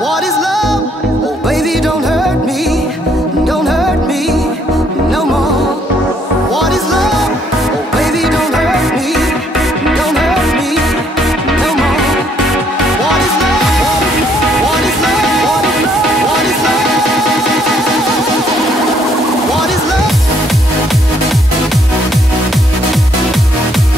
What is love?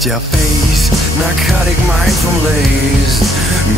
Touched your face. Narcotic mind from lace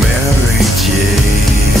Mary Jane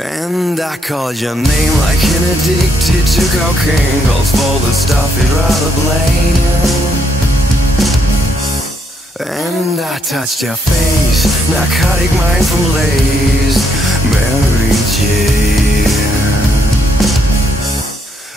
And I called your name like an addicted to cocaine. Calls for the stuff you'd rather blame. And I touched your face. Narcotic mind from lace Mary Jane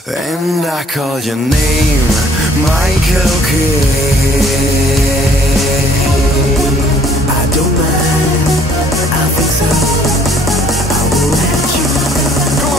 and I call your name Michael King I don't mind, I think so. I will let you go.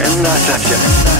And I touch you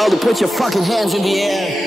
I want you all to put your fucking hands in the air.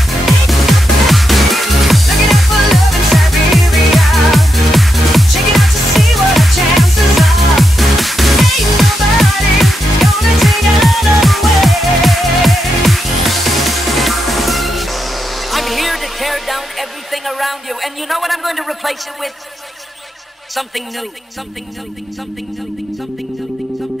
Something new, something, something, something, something, something, something, something,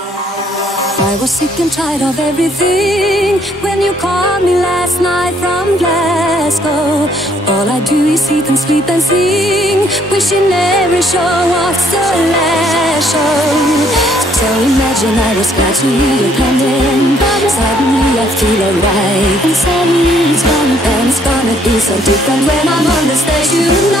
dependent. Suddenly I feel alright, and suddenly it's fun, and it's gonna be so different when I'm on the stage tonight.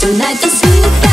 Tonight the super.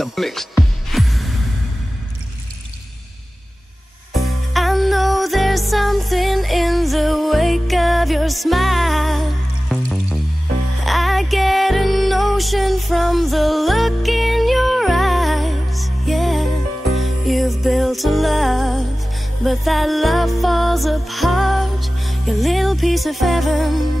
That love falls apart, your little piece of heaven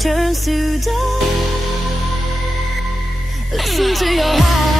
turns to dust. Listen to your heart.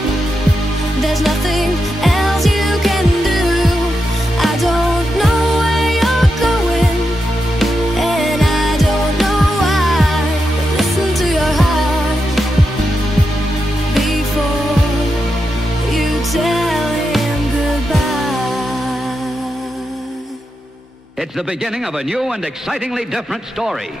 It's the beginning of a new and excitingly different story.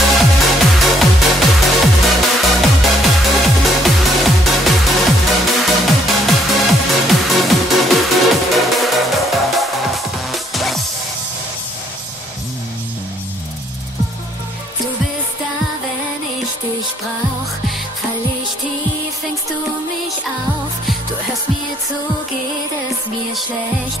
mich tief, fängst du mich auf. Du hörst mir zu, geht es mir schlecht.